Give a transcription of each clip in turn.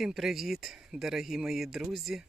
Всім привіт, дорогі мої друзі.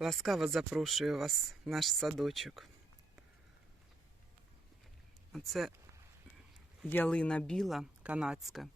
Ласкаво запрошую вас в наш садочок. Оце ялина біла канадська,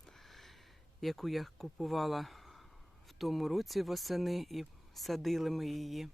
яку я купувала в тому році восени і садили ми її.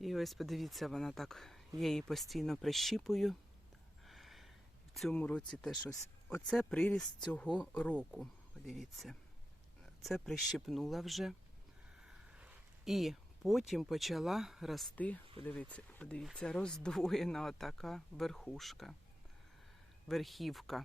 І ось подивіться, вона так, я її постійно прищіпую. В цьому році теж ось. Оце приріст цього року. Подивіться. Це прищипнула вже. І потім почала рости, подивіться, подивіться, роздвоєна отака верхушка, верхівка.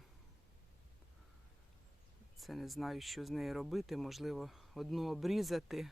Це не знаю, що з нею робити, можливо, одну обрізати.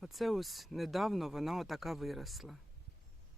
Оце ось недавно вона отака виросла.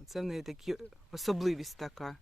Оце в неї такі особливість така.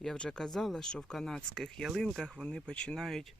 Я вже казала, що в канадських ялинках вони починають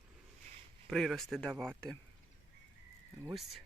прирости давати. Ось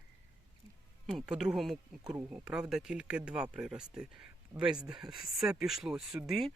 ну, по другому кругу. Правда, тільки два прирости. Весь все пішло сюди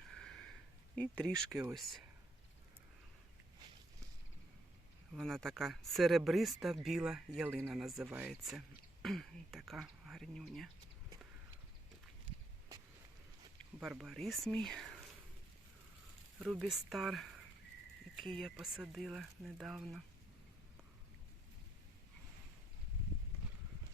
і трішки ось. Вона така серебриста біла ялина називається. така гарнюня. Барбарис мій Рубістар, який я посадила недавно.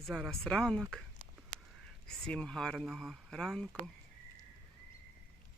Зараз ранок. Всім гарного ранку.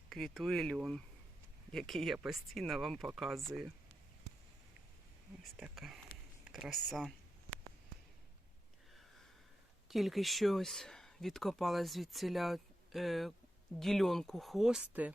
Квітує льон, який я постійно вам показую. Ось така краса. Тільки що ось відкопала звідсіля е, ділянку хости.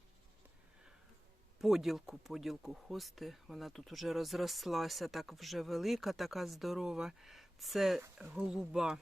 Поділку, поділку хости. Вона тут вже розрослася, так вже велика, така здорова. Це голуба,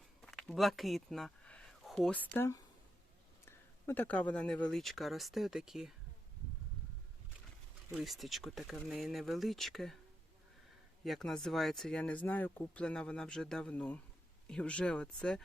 блакитна хоста. Ось така вона невеличка росте, такі листячко таке в неї невеличке. Як називається, я не знаю, куплена вона вже давно. І вже оце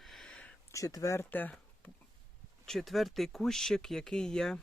четверте, четвертий кущик, який я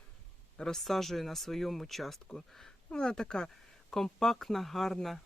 розсаджую на своєму участку. Вона така компактна, гарна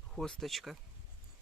хосточка.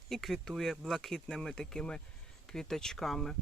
І квітує блакитними такими квіточками.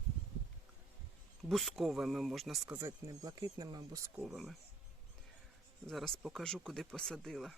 Бусковими, можна сказати, не блакитними, а бусковими. Зараз покажу, куди посадила.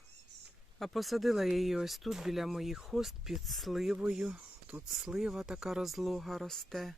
А посадила я її ось тут, біля моїх хост, під сливою. Тут слива така розлога росте.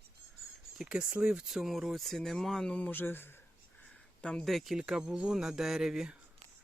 Тільки слив в цьому році нема. Ну, може, там декілька було на дереві,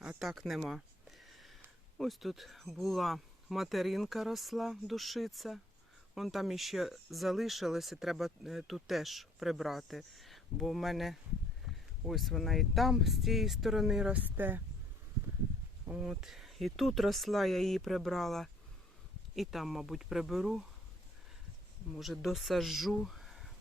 а так нема. Ось тут була материнка росла, душиця. Вон там іще залишилося, треба е, тут теж прибрати. Бо в мене ось вона і там з цієї сторони росте. От. І тут росла, я її прибрала. І там, мабуть, приберу. Може, досаджу,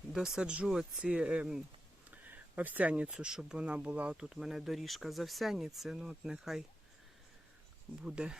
досаджу оці ем, овсяницю, щоб вона була. Отут у мене доріжка з овсяниці. Ну, от нехай буде.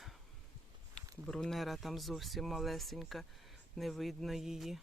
Брунера там зовсім малесенька, не видно її.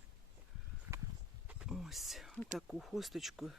Ось, отаку хусточку,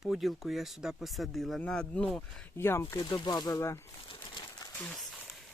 поділку я сюди посадила. На дно ямки додала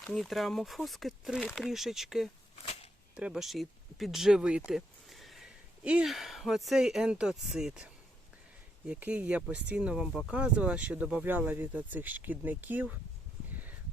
нітроамофоски трішечки. Треба ж її підживити. І оцей ентоцит, який я постійно вам показувала, що додавала від оцих шкідників.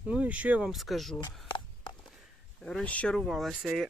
Ну і що я вам скажу? Розчарувалася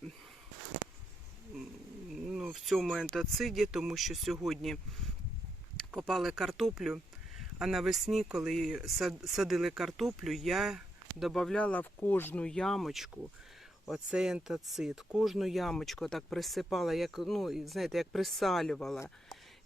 ну, в цьому ентоциді, тому що сьогодні копали картоплю, а навесні, коли садили картоплю, я додавала в кожну ямочку оцей ентоцит. Кожну ямочку так присипала, як, ну, знаєте, як присалювала.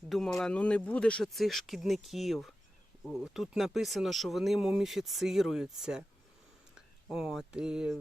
Думала, ну не буде ж оцих шкідників. Тут написано, що вони муміфіцируються. От, і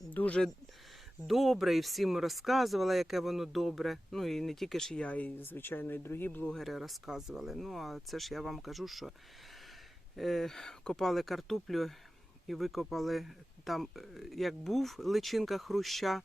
дуже добре, і всім розказувала, яке воно добре. Ну і не тільки ж я, і, звичайно, і другі блогери розказували. Ну, а це ж я вам кажу, що е, копали картоплю і викопали там, е, як був личинка хруща.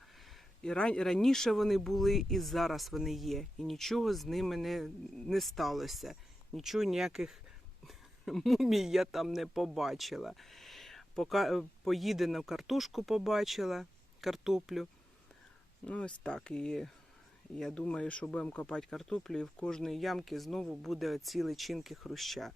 І раніше вони були, і зараз вони є. І нічого з ними не, не сталося. Нічого ніяких мумій я там не побачила. пока, поїдену картошку побачила, картоплю. Ну, ось так. І я думаю, що будемо копати картоплю, і в кожній ямці знову буде оці личинки хруща.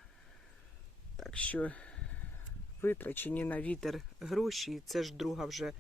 Так що витрачені на вітер гроші. І це ж друга вже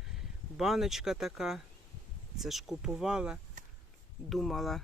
баночка така. Це ж купувала. Думала,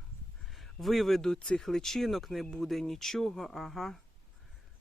виведу цих личинок, не буде нічого. Ага.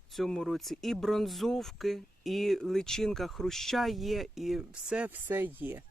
В цьому році і бронзовки, і личинка хруща є, і все-все є.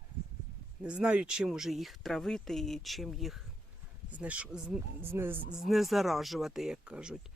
Не знаю, чим уже їх травити і чим їх знезаражувати, як кажуть.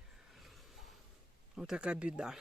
Отака біда.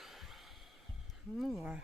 Ну, а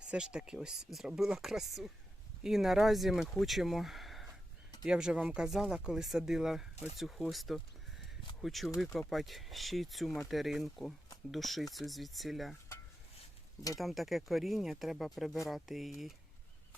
все ж таки ось зробила красу. І наразі ми хочемо, я вже вам казала, коли садила оцю хосту, хочу викопати ще й цю материнку, душицю звідсіля. Бо там таке коріння, треба прибирати її.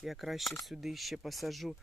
Я краще сюди ще посажу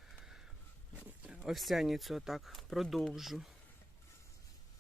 овсяницю отак, продовжу.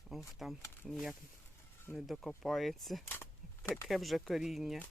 Ох, там ніяк не докопається. Таке вже коріння.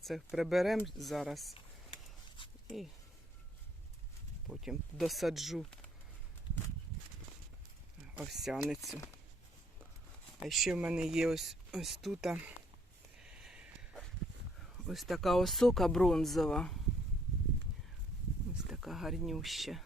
Це приберемо зараз і потім досаджу овсяницю. А ще в мене є ось, ось тут ось така осока бронзова. Ось така гарнюща.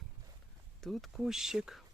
Тут кущик.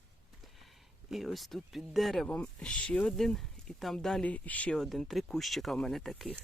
І ось тут під деревом ще один, і там далі ще один. Три кущика в мене таких.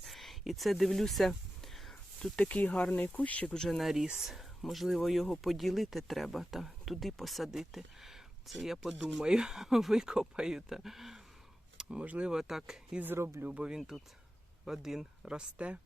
І це дивлюся, тут такий гарний кущик вже наріс. Можливо, його поділити треба та туди посадити. Це я подумаю, викопаю та можливо так і зроблю, бо він тут один росте.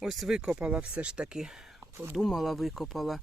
Ось викопала все ж таки. Подумала, викопала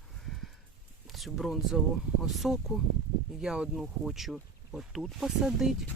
цю бронзову осоку. Я одну хочу отут посадити,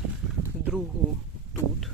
другу тут.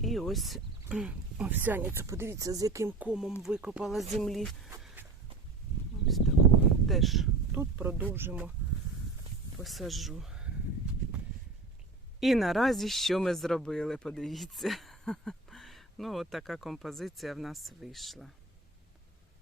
І ось овсяницю, подивіться, з яким комом викопала землі. Ось таку. Теж тут продовжимо посажу. І наразі що ми зробили, подивіться. Ну, от така композиція в нас вийшла.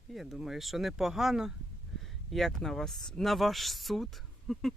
Я думаю, що непогано, як на вас, на ваш суд.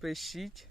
Пишіть.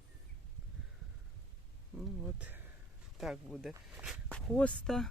Ну от, так буде. Хоста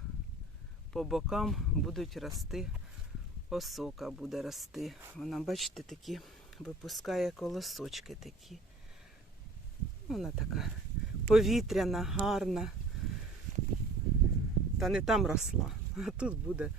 по бокам будуть рости, осока буде рости. Вона, бачите, такі випускає колосочки такі. Вона така повітряна, гарна. Та не там росла, а тут буде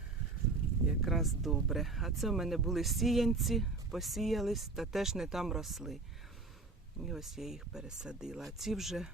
якраз добре. А це в мене були сіянці, посіялись та теж не там росли. І ось я їх пересадила. А ці вже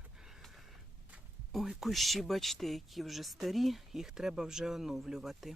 ой, кущі, бачите, які вже старі, їх треба вже оновлювати.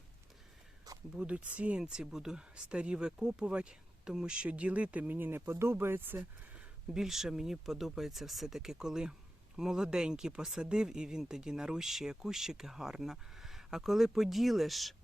Будуть сіянці, буду старі викопувати, тому що ділити мені не подобається. Більше мені подобається все-таки, коли молоденький посадив, і він тоді нарощує кущики гарно. А коли поділиш,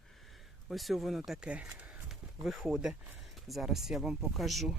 ось воно таке виходить. Зараз я вам покажу.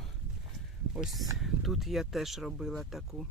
Ось тут я теж робила таку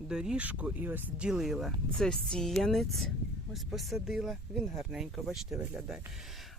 доріжку і ось ділила. Це сіянець, ось посадила. Він гарненько, бачите, виглядає.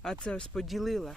А це ось поділила,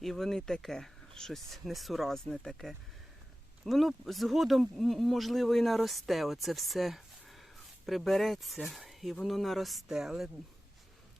і вони таке, щось несуразне таке. Воно згодом, можливо, і наросте. Оце все прибереться і воно наросте, але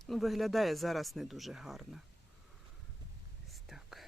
ну, виглядає зараз не дуже гарно. Ось так.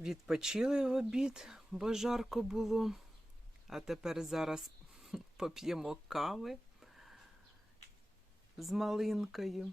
Відпочили в обід, бо жарко було. А тепер зараз поп'ємо кави з малинкою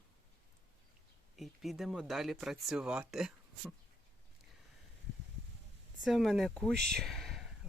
і підемо далі працювати. Це в мене кущ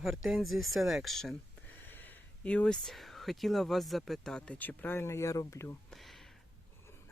гортензії Selection. І ось хотіла вас запитати, чи правильно я роблю.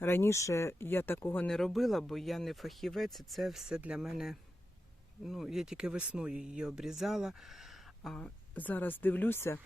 Раніше я такого не робила, бо я не фахівець, і це все для мене. Ну, я тільки весною її обрізала. А зараз дивлюся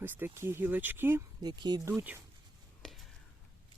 ось такі гілочки, які йдуть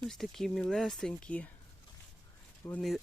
ось такі мілесенькі. Вони,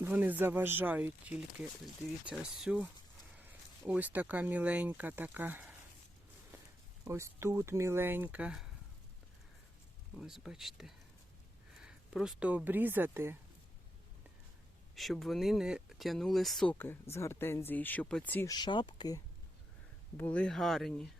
вони заважають тільки, дивіться, ось цю Ось така міленька така. Ось тут міленька. Ось бачите. Просто обрізати, щоб вони не тягнули соки з гортензії, щоб оці шапки були гарні.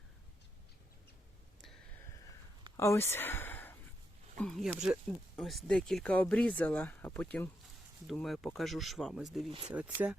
А ось я вже ось декілька обрізала, а потім, думаю, покажу. Ось дивіться, оця,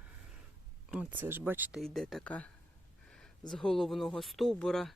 оце ж, бачите, йде така з головного стовбура.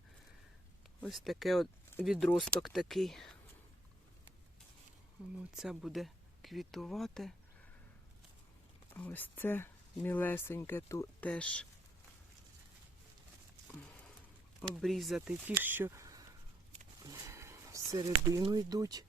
Ось таке от відросток такий. Ця буде квітувати. Ось це мілесеньке тут теж обрізати ті, що всередину йдуть.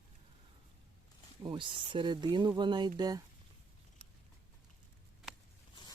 Ось всередину вона йде.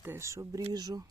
Теж обріжу,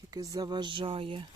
тільки заважає.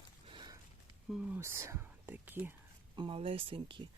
Ну, Ось такі малесенькі.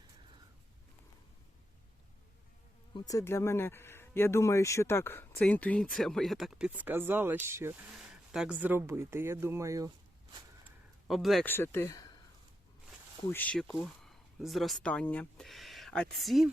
Ну, Це для мене, я думаю, що так, це інтуїція моя так підсказала, що так зробити. Я думаю, облегшити кущику зростання. А ці,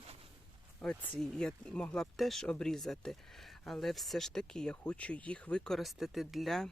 оці, я могла б теж обрізати, але все ж таки я хочу їх використати для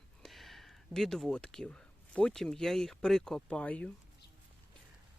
відводків. Потім я їх прикопаю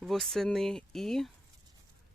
восени і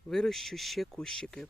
вирощу ще кущики.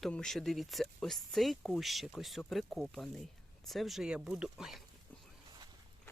Тому що, дивіться, ось цей кущик, ось прикопаний. Це вже я буду. Ой,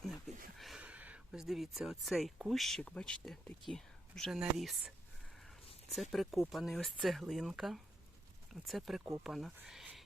не видно. Ось дивіться, оцей кущик, бачите, такий вже наріс. Це прикопаний, ось цеглинка. Оце прикопано.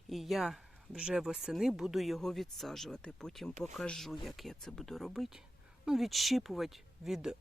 І я вже восени буду його відсаджувати. Потім покажу, як я це буду робити. Ну, відщіпувати від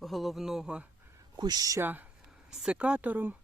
головного куща секатором,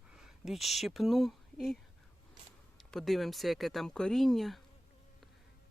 відщипну і подивимося, яке там коріння.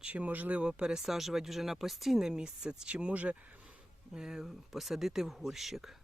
Чи можливо пересаджувати вже на постійне місце, чи може е, посадити в горщик.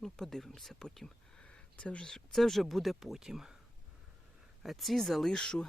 Ну, подивимося потім. Це вже, це вже буде потім. А ці залишу,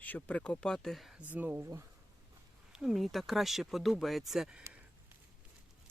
щоб прикопати знову. Ну, мені так краще подобається,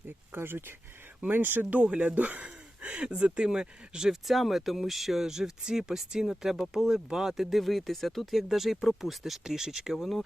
як кажуть, менше догляду за тими живцями, тому що живці постійно треба поливати, дивитися. Тут як навіть і пропустиш трішечки, воно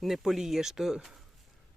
не полієш, то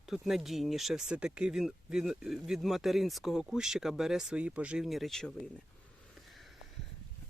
тут надійніше. Все-таки він, він від материнського кущика бере свої поживні речовини.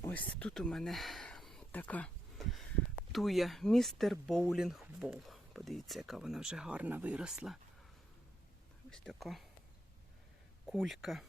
Ось тут у мене така туя містер Боулінг Бол. Подивіться, яка вона вже гарна виросла. Ось така кулька.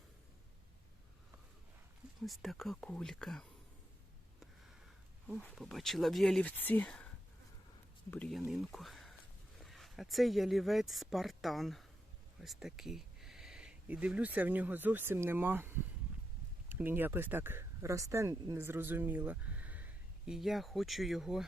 Ось така кулька. О, побачила в ялівці бур'янинку. А це ялівець Спартан. Ось такий. І дивлюся, в нього зовсім нема. Він якось так росте незрозуміло. І я хочу його,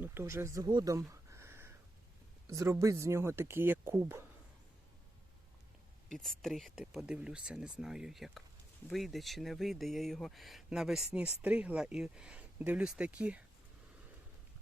ну то вже згодом зробити з нього такий як куб. Підстригти, подивлюся, не знаю, як вийде чи не вийде. Я його навесні стригла і дивлюсь такі,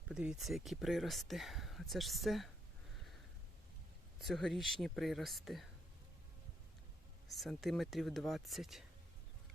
подивіться, які прирости. Оце ж все цьогорічні прирости. Сантиметрів 20,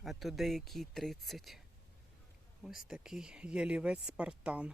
а то деякі 30. Ось такий ялівець Спартан.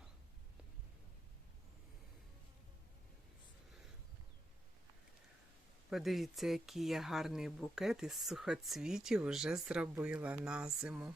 Подивіться, який я гарний букет із сухоцвітів вже зробила на зиму.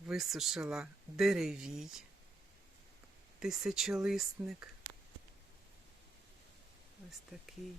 Висушила деревій, тисячолисник. Ось такий.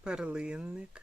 Перлинник.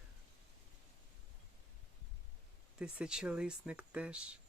Тисячолисник теж.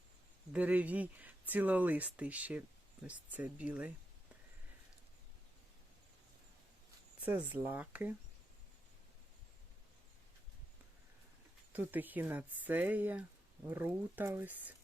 Деревій цілолистий ще ось це білий. Це злаки. Тут ехінацея, рута ось.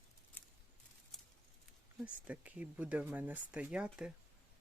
Ось такий буде в мене стояти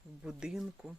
в будинку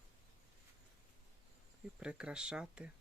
і прикрашати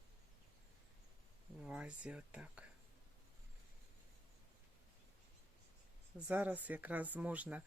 вазі отак. Зараз якраз можна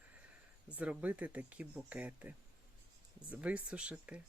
зробити такі букети. Висушити.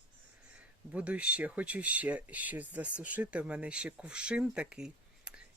Буду ще, хочу ще щось засушити. У мене ще кувшин такий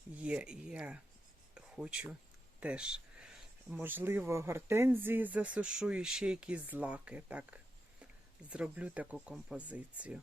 є. І я хочу теж, можливо, гортензії засушу і ще якісь злаки. Так, зроблю таку композицію.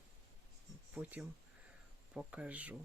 Потім покажу.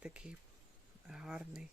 Такий гарний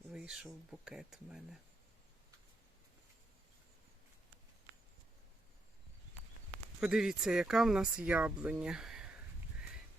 вийшов букет в мене. Подивіться, яка в нас яблуня.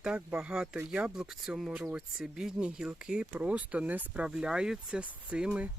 Так багато яблук в цьому році. Бідні гілки просто не справляються з цими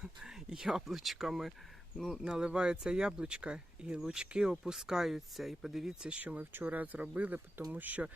яблучками. Ну, наливаються яблучка, лучки опускаються. І подивіться, що ми вчора зробили, тому що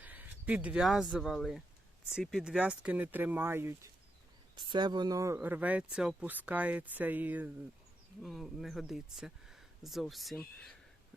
підв'язували. Ці підв'язки не тримають. Все воно рветься, опускається і ну, не годиться зовсім.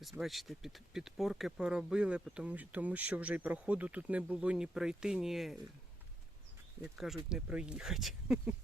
Ось бачите, під, підпорки поробили, тому, тому що вже і проходу тут не було ні пройти, ні, як кажуть, не проїхати.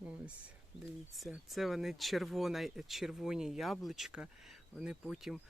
Ось, дивіться, це вони червона, червоні яблучка. Вони потім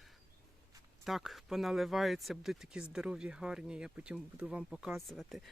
так поналиваються, будуть такі здорові, гарні. Я потім буду вам показувати.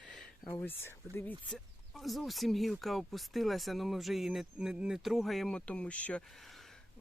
А ось подивіться, зовсім гілка опустилася, але ми вже її не, не, не трогаємо, тому що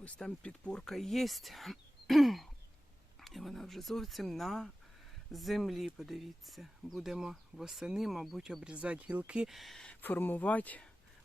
ось там підпорка є. І вона вже зовсім на землі, подивіться. Будемо восени, мабуть, обрізати гілки, формувати.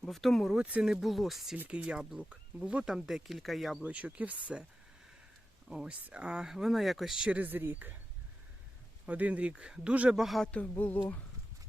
Бо в тому році не було стільки яблук. Було там декілька яблучок і все. Ось. А вона якось через рік. Один рік дуже багато було,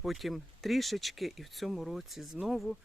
потім трішечки, і в цьому році знову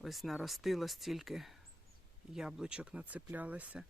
ось наростило стільки яблучок нацеплялося.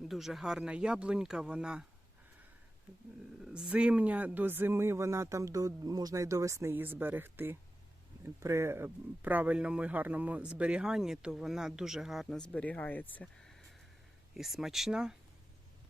Дуже гарна яблунька, вона е, зимня до зими, вона там до, можна і до весни її зберегти. При е, правильному і гарному зберіганні, то вона дуже гарно зберігається. І смачна,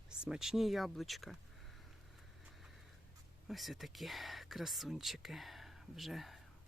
смачні яблучка. Ось такі красунчики вже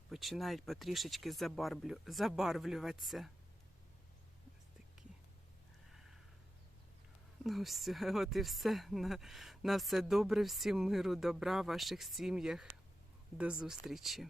починають потрішечки забарблю, забарвлюватися. Ось такі. Ну, все, от і все. На, на все добре, всім миру, добра в ваших сім'ях. До зустрічі.